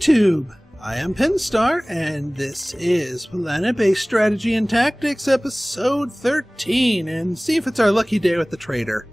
YouTube! I am Pinstar, and this is Planetbase Strategy and Tactics, episode 13, and see if it's our lucky day with the trader.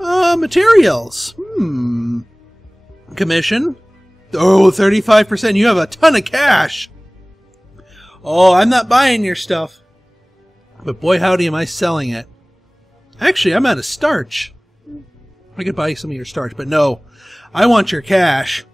Uh, materials. Hmm. Commission. Oh, 35%. You have a ton of cash. Oh, I'm not buying your stuff. But boy, howdy, am I selling it. Actually, I'm out of starch. I could buy some of your starch, but no. I want your cash.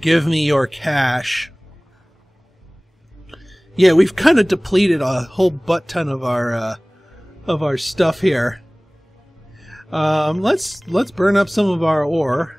Give me your cash. Yeah, we've kind of depleted a whole butt ton of our uh, of our stuff here. Um, let's let's burn up some of our ore.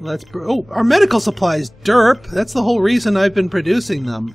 Let's oh our medical supplies derp. That's the whole reason I've been producing them.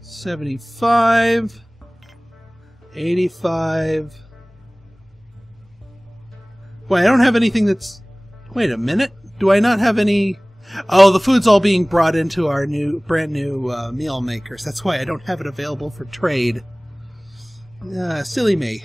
Seventy-five. 85. Wait, I don't have anything that's... Wait a minute. Do I not have any... Oh, the food's all being brought into our new, brand new uh, meal makers. That's why I don't have it available for trade. Uh, silly me.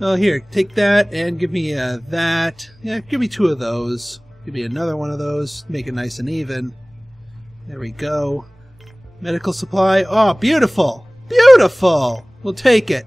Oh, here, take that and give me uh, that. Yeah, give me two of those. Give me another one of those. Make it nice and even. There we go. Medical supply. Oh, beautiful! Beautiful! We'll take it.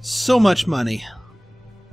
So much money.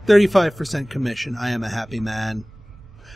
35% commission. I am a happy man.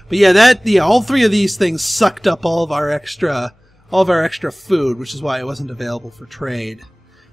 But yeah, that yeah, all three of these things sucked up all of our extra all of our extra food, which is why it wasn't available for trade.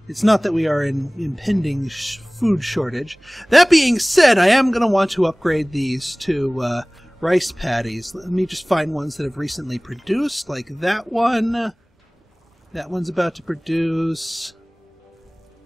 It's not that we are in impending sh food shortage. That being said, I am going to want to upgrade these to uh, rice patties. Let me just find ones that have recently produced, like that one. That one's about to produce.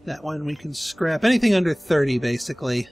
That one we can scrap. Anything under 30, basically.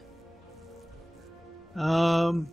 Um.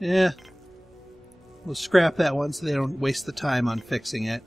Yeah. We'll scrap that one so they don't waste the time on fixing it.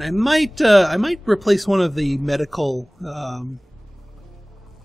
I might uh, I might replace one of the medical um,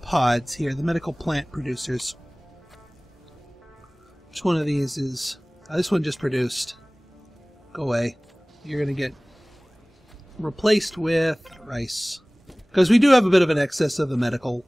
pods here, the medical plant producers. Which one of these is? Uh, this one just produced. Go away. You're gonna get replaced with rice because we do have a bit of an excess of the medical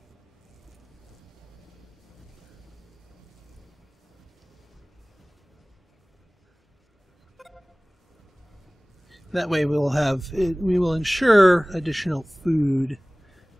That way we'll have we will ensure additional food,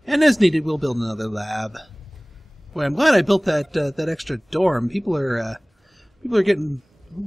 and as needed, we'll build another lab. Well, I'm glad I built that uh, that extra dorm. People are uh, people are getting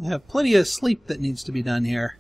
have plenty of sleep that needs to be done here.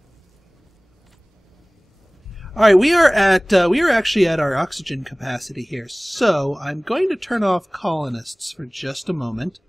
All right, we are at uh, we are actually at our oxygen capacity here, so I'm going to turn off colonists for just a moment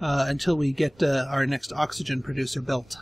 uh, until we get uh, our next oxygen producer built.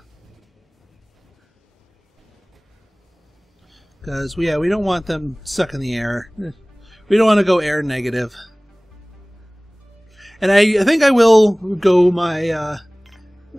Because, yeah, we don't want them sucking the air. We don't want to go air negative. And I, I think I will go my uh,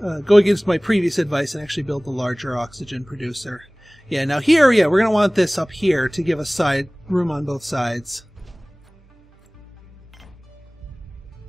uh, go against my previous advice and actually build the larger oxygen producer. Yeah, now here, yeah, we're going to want this up here to give us side room on both sides.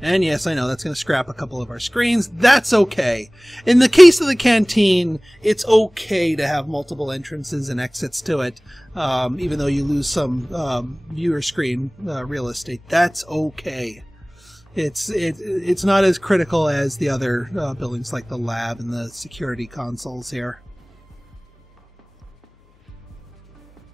And yes, I know that's going to scrap a couple of our screens. That's okay. In the case of the canteen, it's okay to have multiple entrances and exits to it, um, even though you lose some um, viewer screen uh, real estate. That's okay. It's it, it's not as critical as the other uh, buildings like the lab and the security consoles here.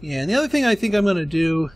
Yeah, and the other thing I think I'm going to do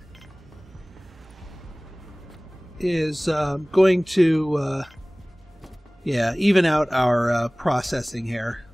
is uh, going to, uh, yeah, even out our uh, processing here.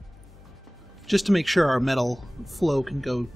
Just to make sure our metal flow can go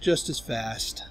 just as fast.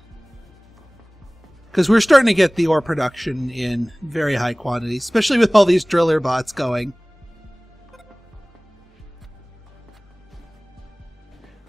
Because we're starting to get the ore production in very high quantities, especially with all these driller bots going.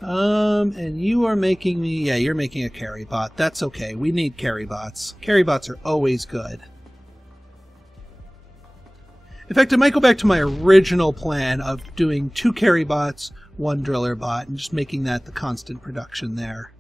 Um, and you are making me, yeah, you're making a carry bot. That's okay. We need carry bots. Carry bots are always good. In fact, I might go back to my original plan of doing two carry bots, one driller bot, and just making that the constant production there.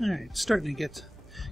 Alright, starting to get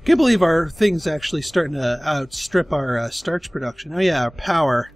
can't believe our thing's actually starting to outstrip our uh, starch production. Oh yeah, our power.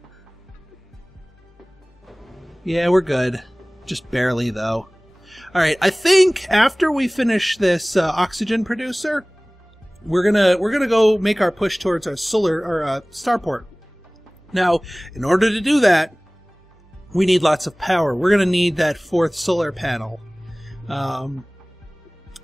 Yeah, we're good. Just barely, though. Alright, I think after we finish this uh, oxygen producer, we're gonna we're gonna go make our push towards our solar or uh, starport. Now, in order to do that, we need lots of power. We're gonna need that fourth solar panel. Um,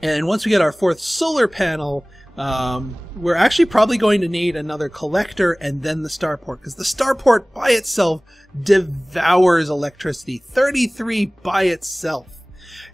and once we get our fourth solar panel, um, we're actually probably going to need another collector and then the starport because the starport by itself devours electricity 33 by itself.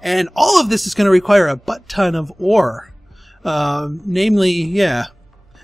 And all of this is going to require a butt ton of ore. Um, namely yeah.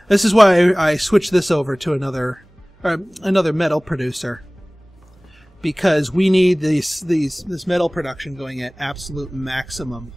This is why I, switched this over to another uh, another metal producer. Because we need these these this metal production going at absolute maximum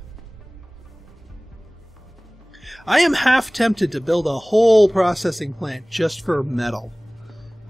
I am half tempted to build a whole processing plant just for metal.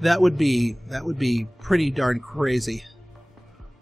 That would be that would be pretty darn crazy.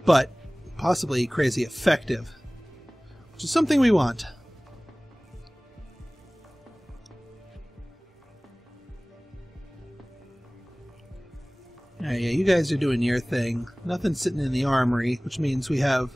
But possibly crazy effective. Which is something we want. yeah, you guys are doing your thing. Nothing sitting in the armory, which means we have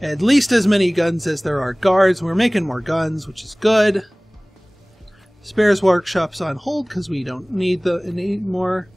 at least as many guns as there are guards. We're making more guns, which is good. Spares workshop's on hold because we don't need the need more.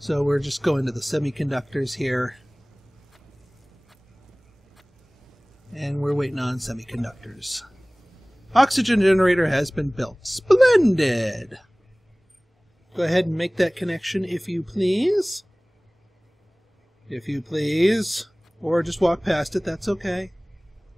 So we're just going to the semiconductors here. And we're waiting on semiconductors. Oxygen generator has been built. Splendid! Go ahead and make that connection if you please. If you please. Or just walk past it, that's okay.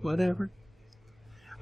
Whatever.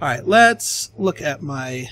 Alright, let's look at my...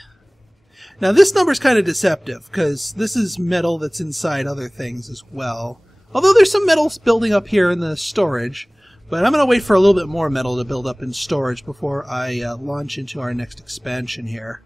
Now this number is kind of deceptive, because this is metal that's inside other things as well. Although there's some metal building up here in the storage, but I'm going to wait for a little bit more metal to build up in storage before I uh, launch into our next expansion here.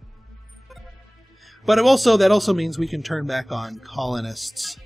But also that also means we can turn back on colonists.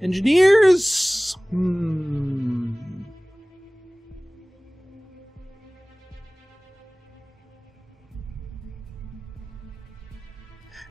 Engineers? Hmm.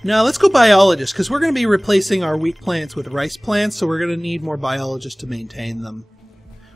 Now let's go biologists, because we're going to be replacing our wheat plants with rice plants, so we're going to need more biologists to maintain them.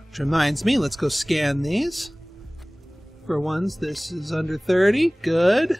Which reminds me, let's go scan these. For ones, this is under 30. Good.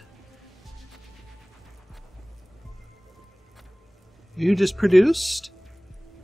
You just produced.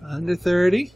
Under 30.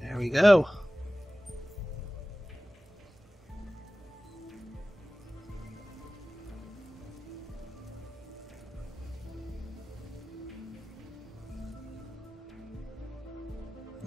There we go.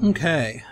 Okay.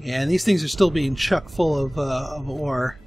Yeah, and these things are still being chuck full of, uh, of ore.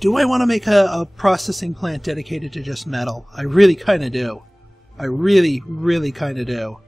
Do I want to make a, a, processing plant dedicated to just metal? I really kind of do. I really, really kind of do.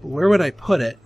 But where would I put it?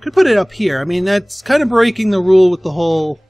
Could put it up here. I mean, that's kind of breaking the rule with the whole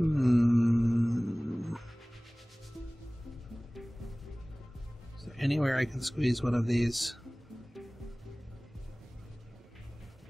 Hmm. Is there anywhere I can squeeze one of these?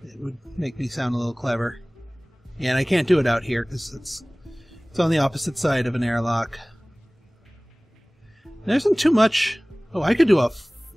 It would make me sound a little clever. Yeah, and I can't do it out here because it's it's on the opposite side of an airlock. There isn't too much. Oh, I could do a,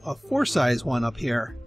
a four size one up here.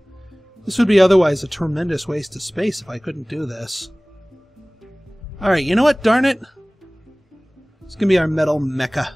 This would be otherwise a tremendous waste of space if I couldn't do this. Alright, you know what? Darn it. It's going to be our metal mecca.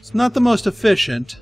It's not the most efficient.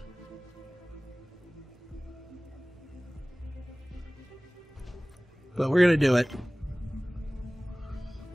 But we're going to do it.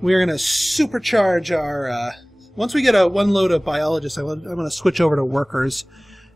We're going to supercharge our... Uh, once we get a one load of biologists, I'm going to switch over to workers.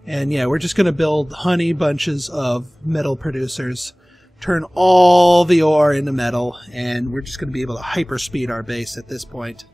And yeah, we're just going to build honey bunches of metal producers turn all the ore into metal, and we're just going to be able to hyperspeed our base at this point.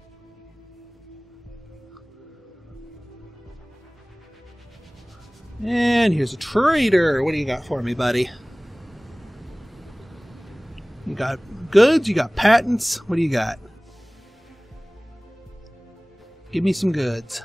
And here's a trader. What do you got for me, buddy? You got goods, you got patents. What do you got? Give me some goods.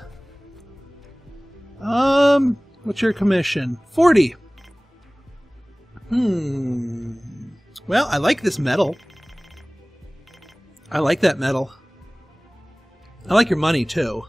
Um, what's your commission? 40. Hmm. Well, I like this metal. I like that metal. I like your money, too.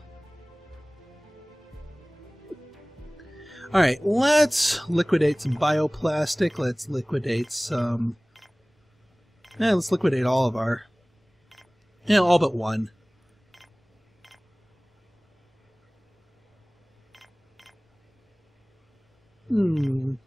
Alright, let's liquidate some bioplastic. Let's liquidate some... Yeah, let's liquidate all of our... Yeah, all but one. Hmm. Do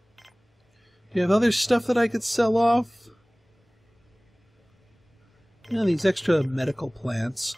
you have other stuff that I could sell off? Yeah, these extra medical plants.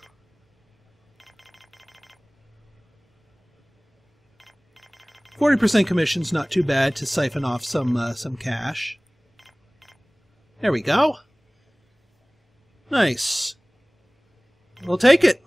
Forty percent commission's not too bad to siphon off some uh, some cash. There we go. Nice. We'll take it.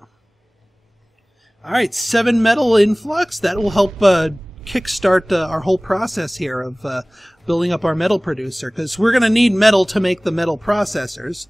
All right, seven metal influx. That will help uh, kickstart uh, our whole process here of uh, building up our metal producer because we're going to need metal to make the metal processors.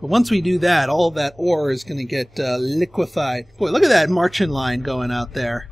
But once we do that, all that ore is going to get uh, liquefied. Boy, look at that marching line going out there.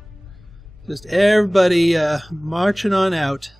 Just everybody uh, marching on out.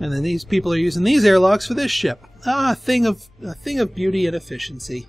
And then these people are using these airlocks for this ship. Ah, a thing of a thing of beauty and efficiency.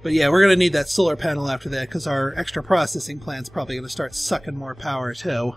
But yeah, we're going to need that solar panel after that because our extra processing plant's probably going to start sucking more power too.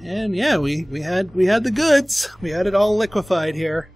And yeah, we, we had we had the goods. We had it all liquefied here.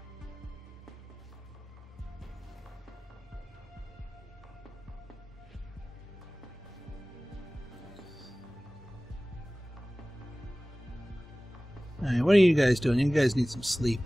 What are you guys doing? You guys need some sleep.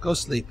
Go sleep.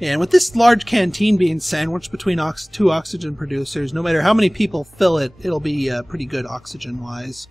And with this large canteen being sandwiched between ox two oxygen producers, no matter how many people fill it, it'll be uh, pretty good oxygen-wise.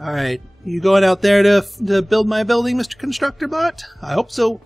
Alright, you going out there to, to build my building, Mr. Constructor Bot? I hope so.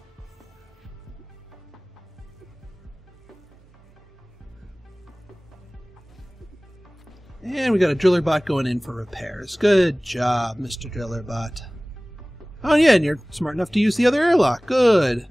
And we got a driller bot going in for repairs. Good job, Mr. Driller Bot. Oh yeah, and you're smart enough to use the other airlock. Good.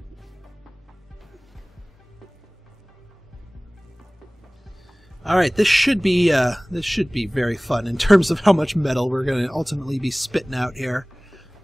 All right, this should be uh, this should be very fun in terms of how much metal we're going to ultimately be spitting out here.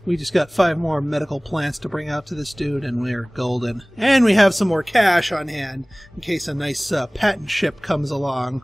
We just got five more medical plants to bring out to this dude, and we're golden. And we have some more cash on hand in case a nice uh, patent ship comes along.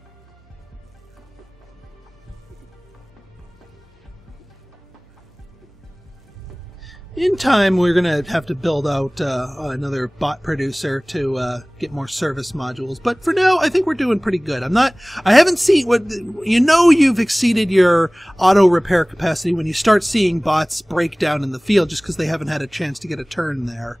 In time, we're going to have to build out uh, another bot producer to uh, get more service modules. But for now, I think we're doing pretty good. I'm not. I haven't seen what you know. You've exceeded your auto repair capacity when you start seeing bots break down in the field just because they haven't had a chance to get a turn there.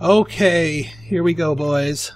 Okay, here we go, boys.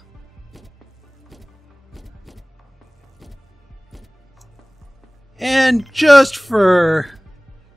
And just for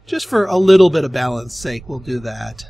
just for a little bit of balance sake, we'll do that.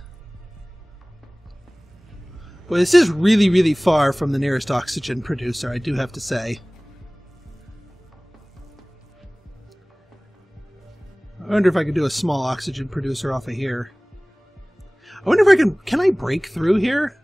Well, this is really, really far from the nearest oxygen producer, I do have to say. I wonder if I could do a small oxygen producer off of here. I wonder if I can... Can I break through here?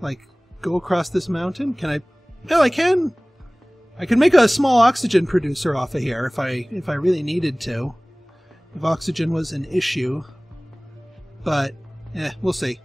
Like, go across this mountain? Can I... No, I can! I could make a small oxygen producer off of here if I if I really needed to. If oxygen was an issue. But, eh, we'll see.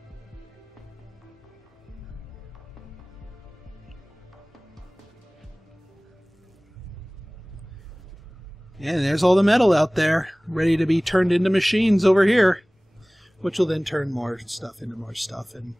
And there's all the metal out there, ready to be turned into machines over here. Which will then turn more stuff into more stuff and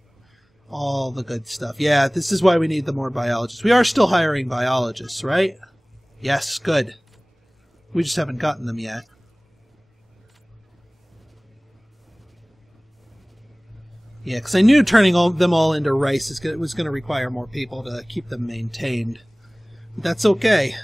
all the good stuff. Yeah, this is why we need the more biologists. We are still hiring biologists, right? Yes, good. We just haven't gotten them yet. Yeah, because I knew turning all, them all into rice is, was going to require more people to keep them maintained. But that's okay.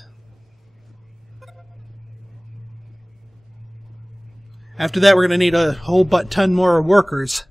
After that, we're going to need a whole butt ton more workers.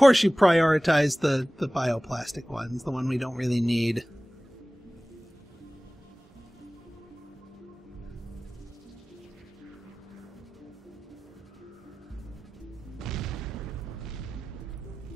Course you prioritize the, the bioplastic ones, the one we don't really need.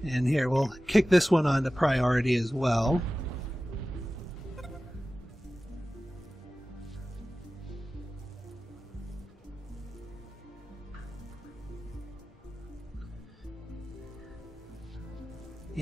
And here, we'll kick this one onto priority as well.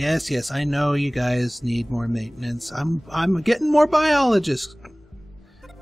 Yes, yes, I know you guys need more maintenance. I'm I'm getting more biologists.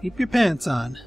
Keep your pants on.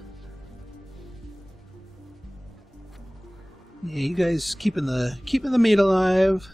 Yeah, you guys keeping the keeping the meat alive.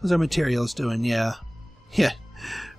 How's our materials doing? Yeah. Yeah.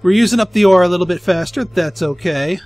We're using up the ore a little bit faster. That's okay.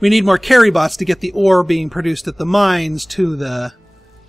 We need more carry bots to get the ore being produced at the mines to the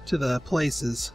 to the places.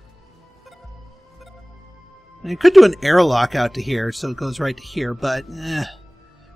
I could do an airlock out to here, so it goes right to here, but eh,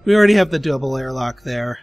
we already have the double airlock there.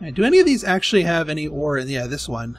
Right, do any of these actually have any ore in? Yeah, this one.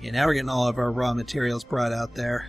Yeah, now we're getting all of our raw materials brought out there.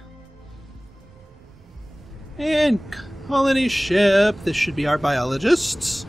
And colony ship. This should be our biologists.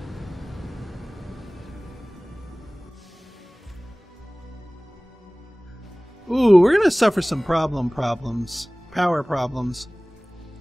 Ooh, we're gonna suffer some problem problems. Power problems.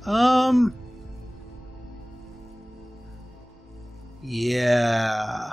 Um... Yeah...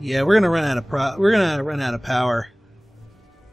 Yeah, we're gonna run out of pro- we're gonna run out of power.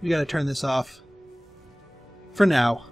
We gotta turn this off. For now.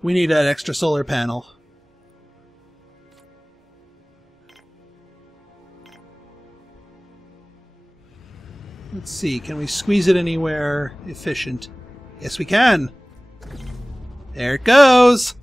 We need that extra solar panel. Let's see, can we squeeze it anywhere efficient? Yes, we can! There it goes!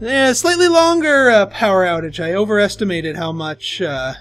Yeah, slightly longer uh, power outage. I overestimated how much uh,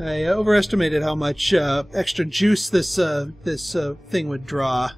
I overestimated how much uh, extra juice this uh, this uh, thing would draw.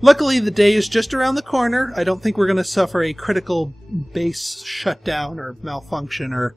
Luckily, the day is just around the corner. I don't think we're going to suffer a critical base shutdown or malfunction, or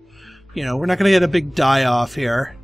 you know, we're not going to get a big die off here.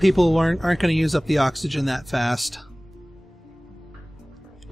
People aren't aren't going to use up the oxygen that fast.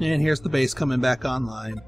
And here's the base coming back online.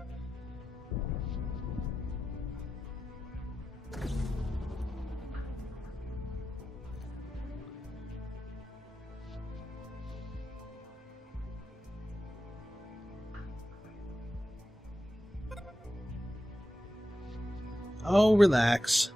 Oh, relax.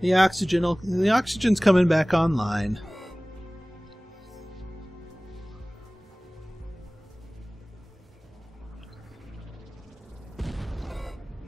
The oxygen, the oxygen's coming back online.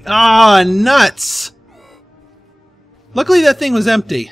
Ah, nuts! Luckily that thing was empty.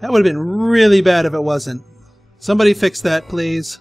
That would have been really bad if it wasn't. Somebody fix that, please.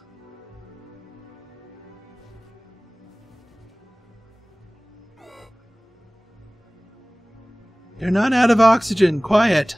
They're not out of oxygen. Quiet.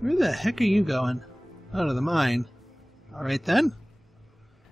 Where the heck are you going? Out of the mine. Alright then.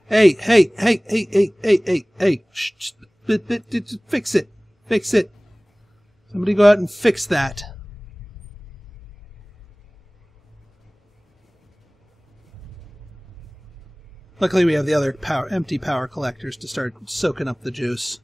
Hey, hey, hey, hey, hey, hey, hey, hey. Shh, shh, fix it. Fix it. Somebody go out and fix that. Luckily, we have the other power, empty power collectors to start soaking up the juice.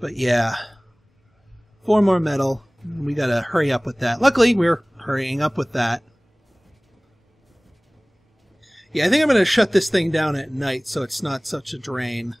But yeah, four more metal. We gotta hurry up with that. Luckily, we're hurrying up with that. Yeah, I think I'm gonna shut this thing down at night so it's not such a drain.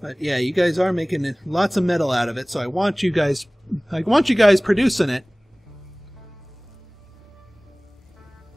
But yeah, you guys are making lots of metal out of it, so I want you guys I want you guys producing it.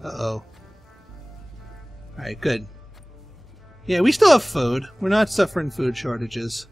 Uh-oh. Alright, good. Yeah, we still have food. We're not suffering food shortages.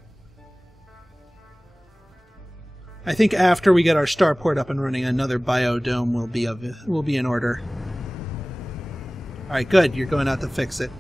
I think after we get our starport up and running, another biodome will be of will be in order. All right, good. You're going out to fix it.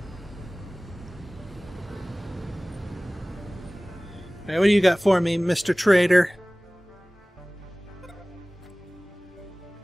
All right, what do you got for me, Mr. Trader?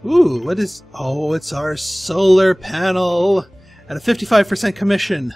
Ooh, what is... Oh, it's our solar panel at a 55% commission.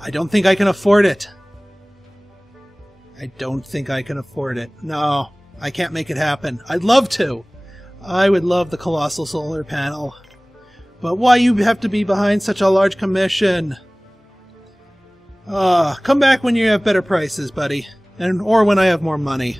I don't think I can afford it. I don't think I can afford it. No, I can't make it happen. I'd love to. I would love the colossal solar panel. But why you have to be behind such a large commission? Ah, uh, come back when you have better prices, buddy. And or when I have more money.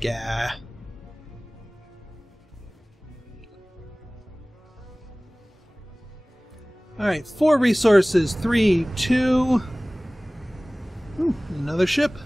Gah. Alright, four resources. Three, two. Ooh, another ship.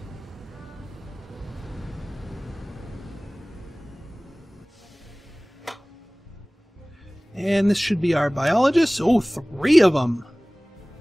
And this should be our biologist. Oh, three of them.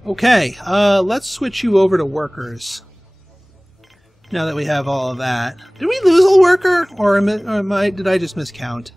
Okay, uh, let's switch you over to workers. Now that we have all of that. Did we lose a worker? Or am, or am I, did I just miscount?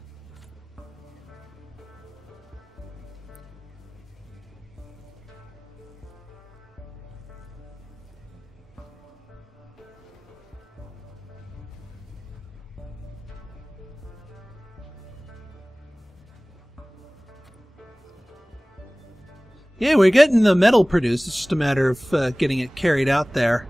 Yeah, we're getting the metal produced. It's just a matter of uh, getting it carried out there.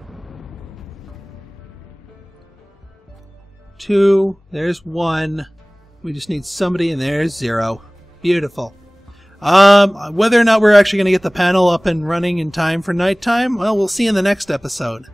Two. There's one. We just need somebody, and there's zero. Beautiful. Um, whether or not we're actually going to get the panel up and running in time for nighttime, well, we'll see in the next episode.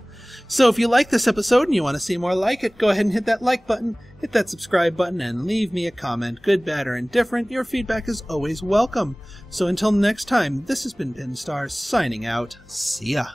So if you like this episode and you want to see more like it, go ahead and hit that like button, hit that subscribe button, and leave me a comment. Good, bad, or indifferent, your feedback is always welcome. So until next time, this has been Pinstar signing out. See ya.